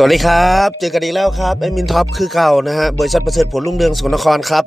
สวัสดีครับ เจอกันอีกแล้วครับแอดมินท็อปคือเก่านะฮะบริษัทประเสริฐผลรุ่งเรืองสกลนครครับ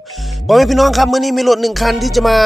พ่อแม่พี่น้องครับเมื่อนี้มีรถหนึ่งคันที่จะมา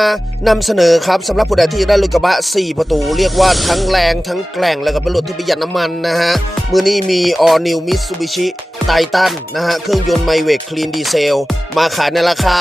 นำเสนอครับสำหรับผู้ใดที่ได้รถกระบะ 4 ประตู เรียกว่าทั้งแรงทั้งแกร่งแล้วก็เป็นรถที่ประหยัดน้ำมันนะฮะเมื่อนี้มี All New Mitsubishi Titan นะฮะเครื่องยนต์ไมเวกคลีนดีเซลมาขายในราคา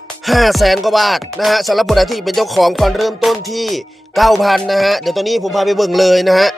5แสนกว่าบาทนะฮะสำหรับผู้ใดที่เป็นเจ้าของผ่อนเริ่มต้นที่ 9,000นะฮะเดี๋ยวตัวนี้ผมพาไปเบิ่งเลยนะฮะ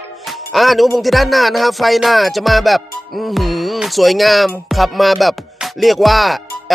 อ่าเดี๋ยวผมที่ด้านหน้านะฮะไฟหน้าจะมาแบบอือหือสวยงามขับมาแบบเรียกว่า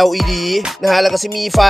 LED นะฮะแล้วก็จะมีไฟ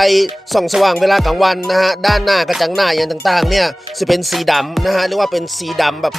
ส่องสว่างเวลากลางวันนะฮะด้านหน้ากระจังหน้าอย่างต่างๆ เนี่ยจะเป็นสีดำนะฮะเรียกว่าเป็นสีดำแบบ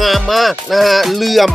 งามมากนะฮะเหลื่อม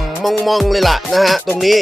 มองๆเลยล่ะนะฮะตรงนี้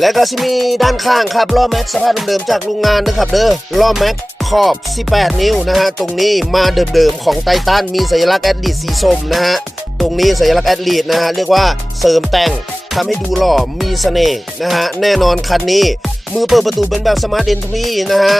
และก็จะมีด้านข้างครับล้อแม็กสภาพเดิมๆจากโรงงานนะครับเด้อล้อแม็กขอบ 18 นิ้วนะฮะตรงนี้มาเดิมๆของไททันมีสัญลักษณ์แอดลีดสีส้มนะฮะ ตรงนี้สัญลักษณ์แอดลีดนะฮะเรียกว่าเสริมแต่งทำให้ดูหล่อมีเสน่ห์นะฮะแน่นอนคันนี้ มือเปิดประตูเป็นแบบสมาร์ทเอนทรีนะฮะ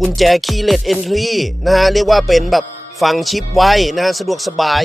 กุญแจคีย์เลสเอนทรีนะฮะเรียกว่าเป็นแบบฝังชิปไว้นะฮะสะดวกสบาย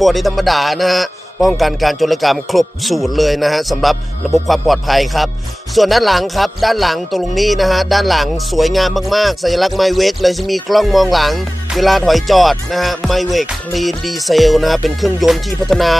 บอดได้ธรรมดานะฮะ ป้องกันการโจรกรรมครบสูตรเลยนะฮะสำหรับระบบความปลอดภัยครับ ส่วนด้านหลังครับ ด้านหลังตรงนี้นะฮะด้านหลังสวยงามมากๆ สัญลักษณ์ไมเวกเลยจะมีกล้องมองหลัง เวลาถอยจอดนะฮะไมเวกคลีนดีเซลนะฮะเป็นเครื่องยนต์ที่พัฒนา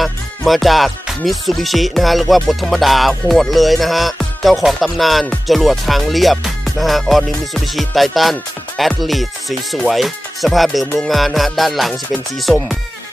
มาจากมิตซูบิชินะฮะเรียกว่าบทธรรมดาโหดเลยนะฮะเจ้าของตำนานจรวดทางเรียบนะฮะออนิมิซูบิชิไททันแอดลีดสีสวยๆสภาพเดิมโรงงานนะฮะด้านหลังจะเป็นสีส้ม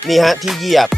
นี่ฮะที่เหยียบ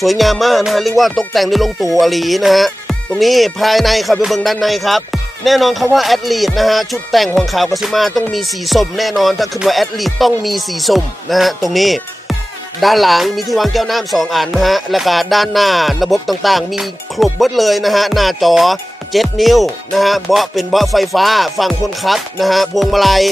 สวยงามมากนะฮะเรียกว่าตกแต่งได้ลงตัวอลีนะฮะตรงนี้ภายในครับไปเบิ่งด้านในครับแน่นอนครับว่าแอดลีดนะฮะชุดแต่งของขาวกสิมาต้องมีสีส้มแน่นอนถ้าขึ้นว่าแอดลีดต้องมีสีส้มนะฮะตรงนี้ด้านหลังมีที่วางแก้วน้ำสองอันนะฮะแล้วก็ด้านหน้าระบบต่างๆ มีครบเบิดเลยนะฮะหน้าจอ 7 นิ้วนะฮะเบาะเป็นเบาะไฟฟ้าฝั่งคนขับนะฮะพวงมาลัย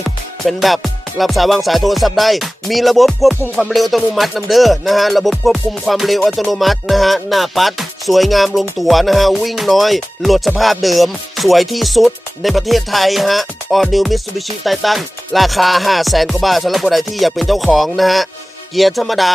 เป็นแบบ รับสายวางสายโทรศัพท์ได้ มีระบบควบคุมความเร็วอัตโนมัตินำเด้อนะฮะระบบควบคุมความเร็วอัตโนมัตินะฮะหน้าปัด สวยงามลงตัวนะฮะวิ่งน้อยโหลดสภาพเดิม สวยที่สุดในประเทศไทยฮะออนิวมิตซูบิชิไททันราคา 5 0 0แสนกว่าบาทสำหรับผู้ใดที่อยากเป็นเจ้าของนะฮะเกียร์ธรรมดา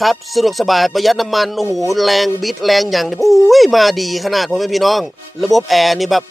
ครับสะดวกสบายประหยัดน้ำมันโอ้โหแรงบิดแรงอย่างนี้อุ้ยมาดีขนาดพ่อแม่พี่น้อง ระบบแอร์นี่แบบ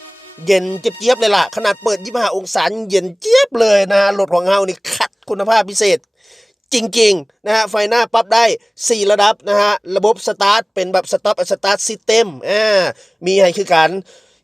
เย็นเจี๊ยบเลยล่ะ ขนาดเปิด25องศาเย็นเจี๊ยบเลยนะฮะรถของเฮานี่คัดคุณภาพพิเศษ จริงๆนะฮะไฟหน้าปรับได้ 4 ระดับนะฮะ ระบบสตาร์ทเป็นแบบสต็อปสตาร์ทซิสเต็มอ่ามีให้คือกัน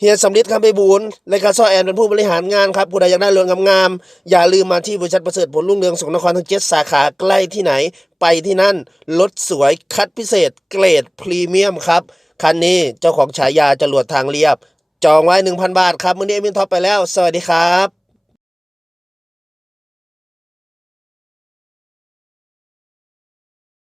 เฮียสำลิดคำไปบูลรายการซ่อแอนเป็นผู้บริหารงานครับผู้ใดอยากได้เรืองงามๆอย่าลืมมาที่บริษัทประเสริฐผลรุ่งเรืองสกลนครทั้งเจ็ดสาขาใกล้ที่ไหน ไปที่นั่นรถสวยคัดพิเศษ เกรดพรีเมียมครับ คันนี้เจ้าของฉายาจรวดทางเรียบ จองไว้ 1,000 บาทครับมื้อนี้เอมินท็อปไปแล้ว สวัสดีครับ